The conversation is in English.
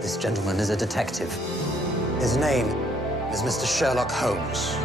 This gentleman is a detective. His name is Mr. Sherlock Holmes.